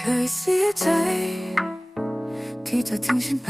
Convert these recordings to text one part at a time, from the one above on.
เคยเสียใจ ที่เธอทิ้งฉันไป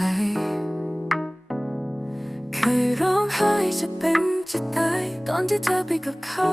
เคยร้องไห้จะเป็นจะตาย ตอนที่เธอไปกับเขา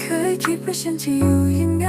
เคยคิดว่าฉันจะอยู่ยังไง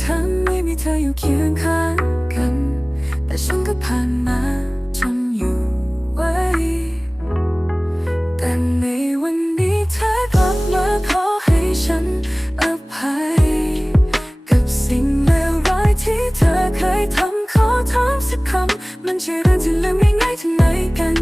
ถ้าไม่มีเธออยู่เคียงข้างกัน แต่ฉันก็ผ่านมาจนอยู่ไว้แต่ใน มันใช่เรื่องที่ลืมง่ายๆที่ไหนกัน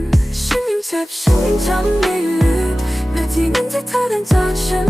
ฉันยังเจ็บฉันยังจำไม่ลืมนาทีนั้นที่เธอเดินจากฉัน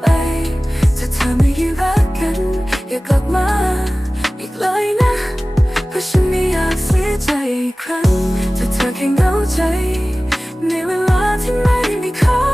ไปถ้าเธอไม่ได้รักกัน อย่ากลับมาอีกเลยนะเพราะฉันไม่อยากเสียใจอีกครั้งถ้าเธอแค่เหงาใจ ในเวลาที่ไม่มีเขา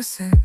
รู้สึก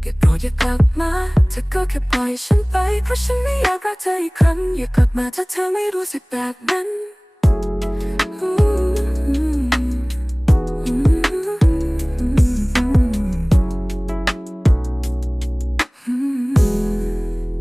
เก็บโปรดอย่ากลับมาเธอก็แค่ปล่อยฉันไป เพราะฉันไม่อยากรักเธออีกครั้ง อย่ากลับมาถ้าเธอไม่รู้สึกแบบนั้น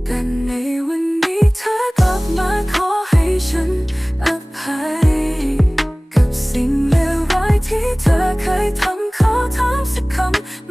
แต่ในวันนี้เธอกลับมาขอให้ฉันอภัย กับสิ่งเลวร้ายที่เธอเคยทำ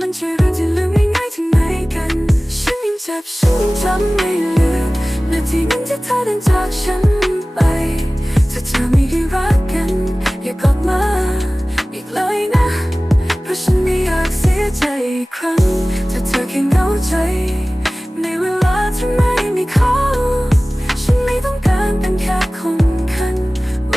มันใช่เรื่องที่ลืมง่ายๆที่ไหนกัน ฉันยังเจ็บฉันยังจำไม่ลืมนาทีนั้นที่เธอเดินจากฉัน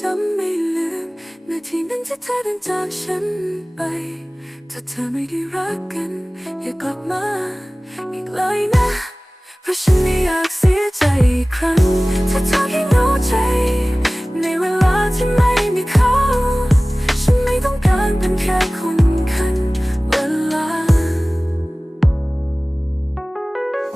จำไม่ลืมนาทีนั้นที่เธอเดินจากฉันไป ถ้าเธอไม่ได้รักกัน อย่ากลับมาอีกเลยนะ เพราะฉันไม่อยากเสียใจอีกครั้งถ้าเธอใหง